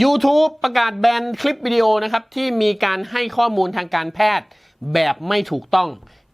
YouTube ประกาศแบนคลิปวิดีโอนะครับที่มีการให้ข้อมูลทางการแพทย์แบบไม่ถูกต้อง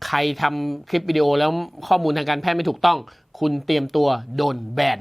ใครทำคลิปวิดีโอแล้วข้อมูลทางการแพทย์ไม่ถูกต้อง คุณเตรียมตัวโดนแบน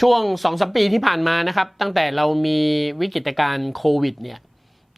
ช่วง2อสปีที่ผ่านมานะครับ ตั้งแต่เรามีวิกฤตการณ์โควิดเนี่ย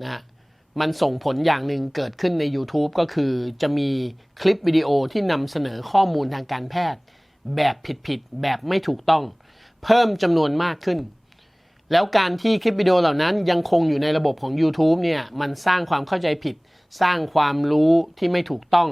นะฮะมันส่งผลอย่างหนึ่งเกิดขึ้นใน YouTube ก็คือจะมีคลิปวิดีโอที่นำเสนอข้อมูลทางการแพทย์ แบบผิดๆแบบไม่ถูกต้อง เพิ่มจำนวนมากขึ้น แล้วการที่คลิปวิดีโอเหล่านั้นยังคงอยู่ในระบบของ YouTube เนี่ยมันสร้างความเข้าใจผิด สร้างความรู้ที่ไม่ถูกต้อง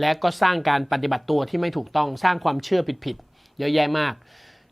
และก็สร้างการปฏิบัติตัวที่ไม่ถูกต้อง สร้างความเชื่อผิดๆเยอะแยะมาก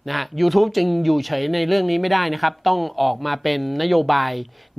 นะฮะ YouTube จึงอยู่เฉยในเรื่องนี้ไม่ได้นะครับ ต้องออกมาเป็นนโยบาย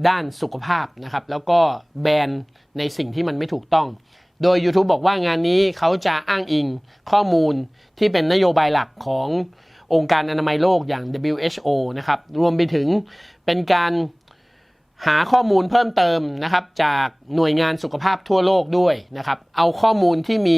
ด้านสุขภาพนะครับ แล้วก็แบนในสิ่งที่มันไม่ถูกต้อง โดย YouTube บอกว่างานนี้เขาจะอ้างอิงข้อมูลที่เป็นนโยบายหลักขององค์การอนามัยโลกอย่าง WHO นะครับ รวมไปถึงเป็นการหาข้อมูลเพิ่มเติมนะครับ จากหน่วยงานสุขภาพทั่วโลกด้วยนะครับ เอาข้อมูลที่มี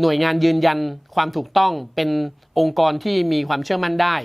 หน่วยงานยืนยันความถูกต้องเป็นองค์กรที่มีความเชื่อมั่นได้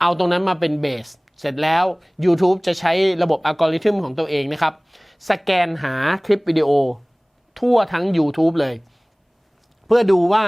เอาตรงนั้นมาเป็นเบส เสร็จแล้ว YouTube จะใช้ระบบอัลกอริทึมของตัวเองนะครับ สแกนหาคลิปวิดีโอ ทั่วทั้ง YouTube เลย เพื่อดูว่า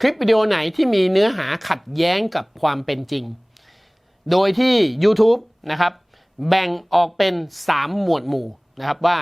คลิปวิดีโอไหนที่มีเนื้อหาขัดแย้งกับความเป็นจริง โดยที่ YouTube นะครับ แบ่งออกเป็น 3 หมวดหมู่นะครับว่า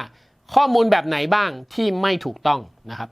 ข้อมูลแบบไหนบ้างที่ไม่ถูกต้องนะครับ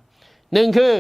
หนึ่งคือ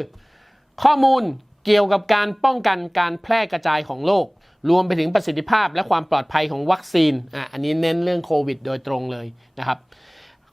ข้อมูลเกี่ยวกับการป้องกันการแพร่กระจายของโรครวมไปถึงประสิทธิภาพและความปลอดภัยของวัคซีนอะอันนี้เน้นเรื่องโควิดโดยตรงเลยนะครับ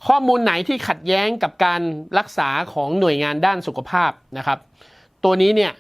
ข้อมูลไหนที่ขัดแย้งกับการรักษาของหน่วยงานด้านสุขภาพนะครับ ตัวนี้เนี่ย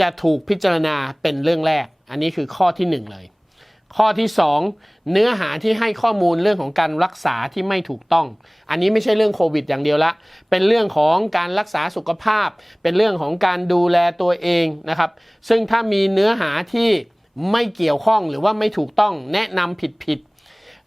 จะถูกพิจารณาเป็นเรื่องแรก อันนี้คือข้อที่ 1 เลย ข้อที่ 2 เนื้อหาที่ให้ข้อมูลเรื่องของการรักษาที่ไม่ถูกต้อง อันนี้ไม่ใช่เรื่องโควิดอย่างเดียวละ เป็นเรื่องของการรักษาสุขภาพ เป็นเรื่องของการดูแลตัวเองนะครับ ซึ่งถ้ามีเนื้อหาที่ไม่เกี่ยวข้องหรือว่าไม่ถูกต้องแนะนำผิดผิด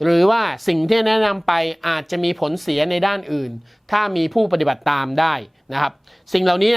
หรือว่าสิ่งที่แนะนำไปอาจจะมีผลเสียในด้านอื่น ถ้ามีผู้ปฏิบัติตามได้นะครับ สิ่งเหล่านี้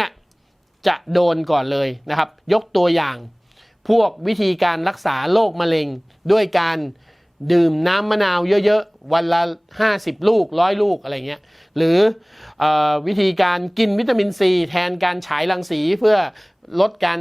จะโดนก่อนเลยนะครับ ยกตัวอย่าง พวกวิธีการรักษาโรคมะเร็ง ด้วยการดื่มน้ำมะนาวเยอะๆ วันละ 50 ลูกร้อยลูกอะไรเงี้ย หรือเออวิธีการกินวิตามินซีแทนการฉายรังสีเพื่อลดการ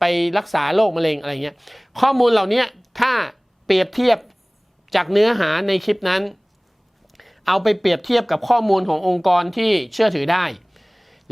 ไปรักษาโรคมะเร็งอะไรเงี้ย ข้อมูลเหล่านี้ถ้าเปรียบเทียบ จากเนื้อหาในคลิปนั้น เอาไปเปรียบเทียบกับข้อมูลขององค์กรที่เชื่อถือได้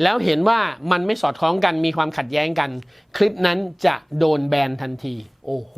แล้วเห็นว่ามันไม่สอดคล้องกันมีความขัดแย้งกัน คลิปนั้นจะโดนแบนทันที โอ้โห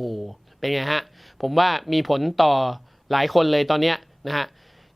เป็นไงฮะ ผมว่ามีผลต่อหลายคนเลยตอนนี้นะฮะ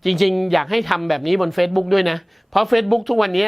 จริงๆ อยากให้ทำแบบนี้บน Facebook ด้วยนะ เพราะ Facebook ทุกวันนี้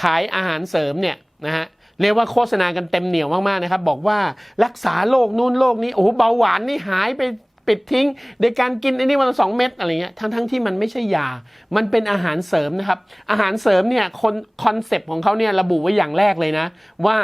ขายอาหารเสริมเนี่ยนะฮะเรียกว่าโฆษณากันเต็มเหนียวมากๆนะครับ บอกว่ารักษาโรคนู่นโรคนี้โอ้โหเบาหวานนี่หายไป ปิดทิ้งโดยการกินอันนี้วันละสองเม็ดอะไรเงี้ยทั้งๆที่มันไม่ใช่ยา มันเป็นอาหารเสริมนะครับ อาหารเสริมเนี่ยคนคอนเซปต์ของเขาเนี่ยระบุไว้อย่างแรกเลยนะ ว่า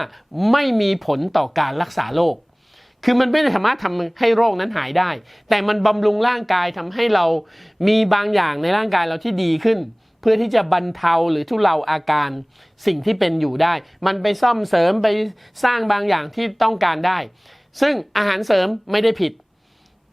ไม่มีผลต่อการรักษาโรคคือมันไม่สามารถทำให้โรคนั้นหายได้ แต่มันบำรุงร่างกายทำให้เรามีบางอย่างในร่างกายเราที่ดีขึ้น เพื่อที่จะบรรเทาหรือทุเลาอาการสิ่งที่เป็นอยู่ได้ มันไปซ่อมเสริมไปสร้างบางอย่างที่ต้องการได้ ซึ่งอาหารเสริมไม่ได้ผิด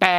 แต่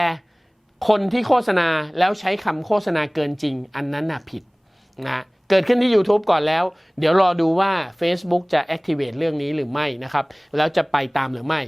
คนที่โฆษณาแล้วใช้คำโฆษณาเกินจริง อันนั้นน่ะผิดนะเกิดขึ้นที่ YouTube ก่อนแล้ว เดี๋ยวรอดูว่า Facebook จะ activate เรื่องนี้หรือไม่นะครับแล้วจะไปตามหรือไม่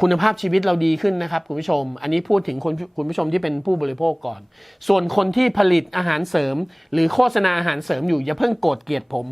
คุณภาพชีวิตเราดีขึ้นนะครับคุณผู้ชม อันนี้พูดถึงคนคุณผู้ชมที่เป็นผู้บริโภคก่อน ส่วนคนที่ผลิตอาหารเสริม หรือโฆษณาอาหารเสริมอยู่อย่าเพิ่งโกรธเกลียดผม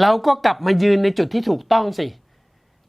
เราก็กลับมายืนในจุดที่ถูกต้องสิ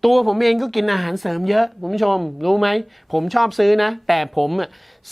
ตัวผมเองก็กินอาหารเสริมเยอะคุณผู้ชม รู้ไหม ผมชอบซื้อนะ แต่ผม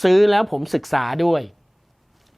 ซื้อแล้วผมศึกษาด้วย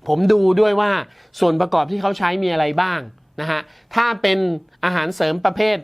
ผมดูด้วยว่าส่วนประกอบที่เขาใช้มีอะไรบ้างนะฮะถ้าเป็นอาหารเสริมประเภท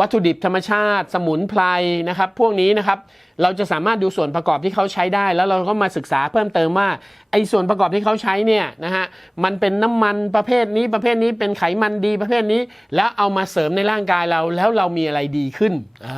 วัตถุดิบธรรมชาติ สมุนไพรนะครับ พวกนี้นะครับเราจะสามารถดูส่วนประกอบที่เขาใช้ได้ แล้วเราก็มาศึกษาเพิ่มเติมว่าไอ้ส่วนประกอบที่เขาใช้เนี่ยนะฮะมันเป็นน้ำมันประเภทนี้ประเภทนี้เป็นไขมันดีประเภทนี้ แล้วเอามาเสริมในร่างกายเราแล้วเรามีอะไรดีขึ้นอ่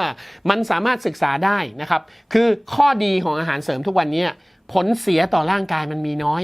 ามันสามารถศึกษาได้นะครับ คือข้อดีของอาหารเสริมทุกวันนี้ผลเสียต่อร่างกายมันมีน้อย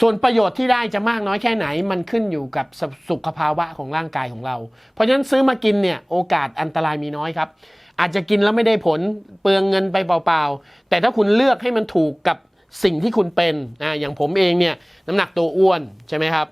ส่วนประโยชน์ที่ได้จะมากน้อยแค่ไหน มันขึ้นอยู่กับสสุขภาวะของร่างกายของเรา เพราะฉะนั้นซื้อมากินเนี่ยโอกาสอันตรายมีน้อยครับ อาจจะกินแล้วไม่ได้ผลเปลืองเงินไปเปล่าๆ แต่ถ้าคุณเลือกให้มันถูกกับสิ่งที่คุณเป็นอ่าอย่างผมเองเนี่ยน้ำหนักตัวอ้วนใช่ไหมครับ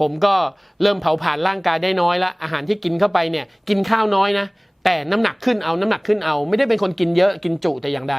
ผมก็เริ่มเผาผลาญร่างกายได้น้อยละอาหารที่กินเข้าไปเนี่ยกินข้าวน้อยนะแต่น้ำหนักขึ้นเอาน้ำหนักขึ้นเอา ไม่ได้เป็นคนกินเยอะกินจุแต่อย่างใด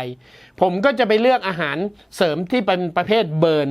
ผมก็จะไปเลือกอาหารเสริมที่เป็นประเภทเบิร์น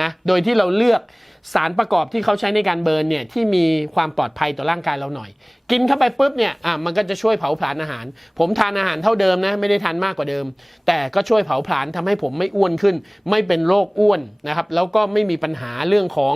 นะโดยที่เราเลือกสารประกอบที่เขาใช้ในการเบิร์นเนี่ยที่มีความปลอดภัยต่อร่างกายเราหน่อย กินเข้าไปปุ๊บเนี่ยอะมันก็จะช่วยเผาผลาญอาหาร ผมทานอาหารเท่าเดิมนะไม่ได้ทานมากกว่าเดิม แต่ก็ช่วยเผาผลาญทำให้ผมไม่อ้วนขึ้น ไม่เป็นโรคอ้วนนะครับแล้วก็ไม่มีปัญหาเรื่องของ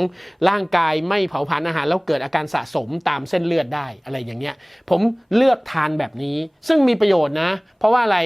ร่างกายไม่เผาผลาญอาหารแล้วเกิดอาการสะสมตามเส้นเลือดได้อะไรอย่างเงี้ยผมเลือกทานแบบนี้ ซึ่งมีประโยชน์นะ เพราะว่าอะไร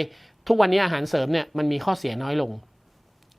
ทุกวันนี้อาหารเสริมเนี่ยมันมีข้อเสียน้อยลง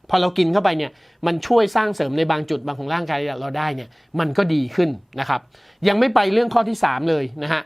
พอเรากินเข้าไปเนี่ยมันช่วยสร้างเสริมในบางจุดบางของร่างกายเราได้เนี่ยมันก็ดีขึ้นนะครับ ยังไม่ไปเรื่องข้อที่ 3 เลยนะฮะ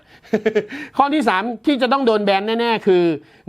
ข้อที่ 3 ที่จะต้องโดนแบนแน่ๆ คือ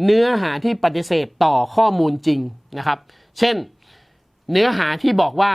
เนื้อหาที่ปฏิเสธต่อข้อมูลจริงนะครับ เช่น เนื้อหาที่บอกว่า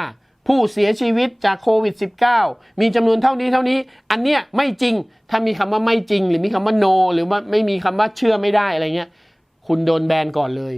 ผู้เสียชีวิตจากโควิด -19 มีจำนวนเท่านี้เท่านี้ อันเนี้ยไม่จริง ถ้ามีคำว่าไม่จริง หรือมีคำว่า no หรือว่าไม่มีคำว่าเชื่อไม่ได้อะไรเงี้ย คุณโดนแบนก่อนเลย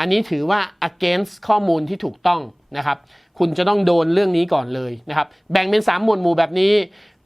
อันนี้ถือว่า against ข้อมูลที่ถูกต้องนะครับ คุณจะต้องโดนเรื่องนี้ก่อนเลยนะครับ แบ่งเป็น 3 หมวดหมู่แบบนี้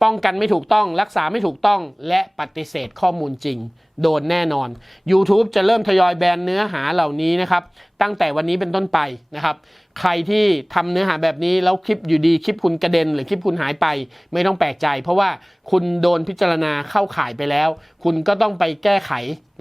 ป้องกันไม่ถูกต้อง รักษาไม่ถูกต้อง และปฏิเสธข้อมูลจริง โดนแน่นอน YouTube จะเริ่มทยอยแบนเนื้อหาเหล่านี้นะครับ ตั้งแต่วันนี้เป็นต้นไปนะครับ ใครที่ทำเนื้อหาแบบนี้แล้วคลิปอยู่ดีคลิปคุณกระเด็น หรือคลิปคุณหายไป ไม่ต้องแปลกใจ เพราะว่าคุณโดนพิจารณาเข้าข่ายไปแล้ว คุณก็ต้องไปแก้ไข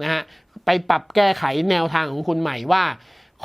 นะฮะ ไปปรับแก้ไขแนวทางของคุณใหม่ว่า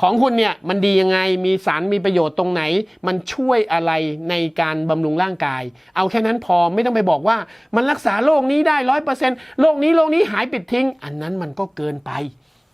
ของคุณเนี่ยมันดียังไงมีสารมีประโยชน์ตรงไหน มันช่วยอะไรในการบำรุงร่างกาย เอาแค่นั้นพอไม่ต้องไปบอกว่า มันรักษาโรคนี้ได้ร้อยเปอร์เซ็นต์โรคนี้โรคนี้หายปิดทิ้ง อันนั้นมันก็เกินไป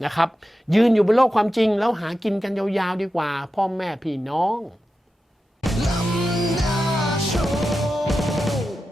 นะครับยืนอยู่บนโลกความจริงแล้วหากินกันยาวๆดีกว่า พ่อแม่พี่น้อง